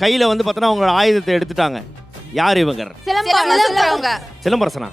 கையில வந்து பார்த்தோன்னா அவங்களோட ஆயுதத்தை எடுத்துட்டாங்க. யார் இவங்க? சிலம்பரசனா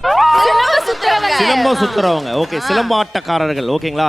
சிலம்பம் சுத்துறவங்க. ஓகே சிலம்பாட்டக்காரர்கள். ஓகேங்களா?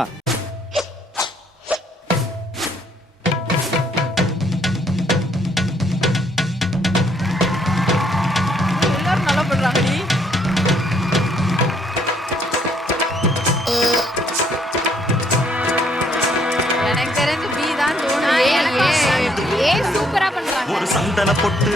சந்தன பொட்டு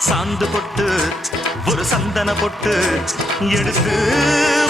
சாந்து பொட்டு ஒரு சந்தன பொட்டு எடுத்து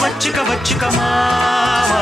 வச்சுக்க வச்சுக்க மாவா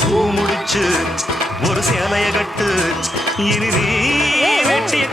பூ முடிச்சு ஒரு சேலைய கட்டு இனி நீ வெட்டிய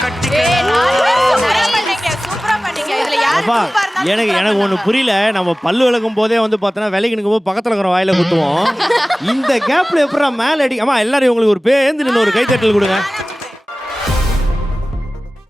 எனக்கு எனக்கு ஒன்று. புரியல. நம்ம பல்லு விளக்கும் போதே வந்து பார்த்தோன்னா விலைக்கு நிற்கும் போது பக்கத்தில் இருக்கிற வாயில குத்துவோம். இந்த கேப்ல எப்படா மேலே அடி அம்மா எல்லாரும் உங்களுக்கு ஒரு பேந்து நின்று ஒரு கைத்தட்டல் கொடுங்க.